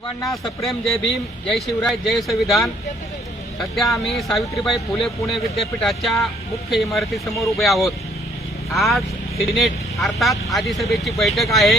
सर्वांना सप्रेम जय भीम जय शिवराय जय संविधान. सध्या आम्ही सावित्रीबाई फुले पुणे विद्यापीठाच्या मुख्य इमारतीसमोर उभे आहोत. आज सिनेट अर्थात आदिसभेची बैठक आहे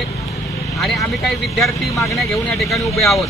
आणि आम्ही काही विद्यार्थी मागण्या घेऊन या ठिकाणी उभे आहोत.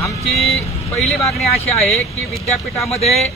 आमची पहिली मागणी अशी आहे की विद्यापीठामध्ये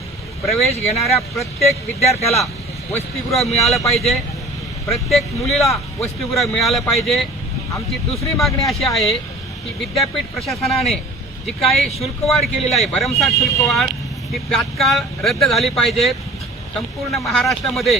प्रवेश घेणाऱ्या प्रत्येक विद्यार्थ्याला वसतिगृह मिळालं पाहिजे. प्रत्येक मुलीला वसतिगृह मिळालं पाहिजे. आमची दुसरी मागणी अशी आहे की विद्यापीठ प्रशासनाने जी काही शुल्कवाढ केलेली आहे भरमसाठ शुल्कवाढ ती तात्काळ रद्द झाली पाहिजे. संपूर्ण महाराष्ट्रामध्ये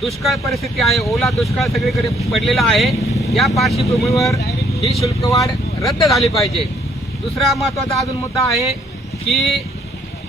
दुष्काळ परिस्थिती आहे ओला दुष्काळ सगळीकडे पडलेला आहे. या पार्श्वभूमीवर ही शुल्कवाढ रद्द झाली पाहिजे. दुसरा महत्त्वाचा अजून मुद्दा आहे की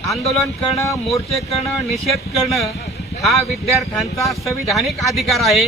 आंदोलन करणं मोर्चे करणं निषेध करणं हा विद्यार्थ्यांचा संविधानिक अधिकार आहे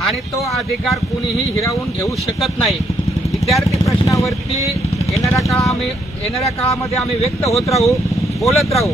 आणि तो अधिकार कोणीही हिरावून घेऊ शकत नाही. विद्यार्थी प्रश्नावरती येणाऱ्या काळा आम्ही येणाऱ्या काळामध्ये आम्ही व्यक्त होत राहू बोलत राहू.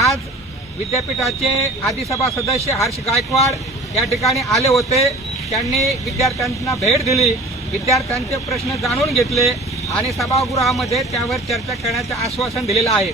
आज विद्यापीठाचे आदिसभा सदस्य हर्ष गायकवाड या ठिकाणी आले होते. त्यांनी विद्यार्थ्यांना भेट दिली. विद्यार्थ्यांचे प्रश्न जाणून घेतले आणि सभागृहामध्ये त्यावर चर्चा करण्याचे आश्वासन दिलेलं आहे.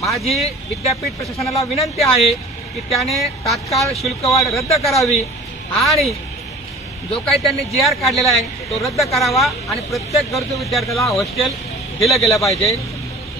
माझी विद्यापीठ प्रशासनाला विनंती आहे की त्याने तात्काळ शुल्कवाढ रद्द करावी आणि जो काही त्यांनी जी आर काढलेला आहे तो रद्द करावा आणि प्रत्येक गरजू विद्यार्थ्याला हॉस्टेल दिलं गेलं पाहिजे.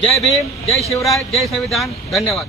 जय भीम जय शिवराय जय संविधान. धन्यवाद.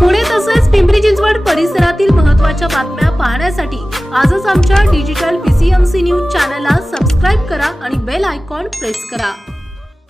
पुणे तसेच पिंपरी चिंचवड परिसरातील महत्त्वाच्या बातम्या पाहण्यासाठी आजच आमच्या डिजिटल पीसीएमसी न्यूज चॅनलला सबस्क्राईब करा आणि बेल आयकॉन प्रेस करा.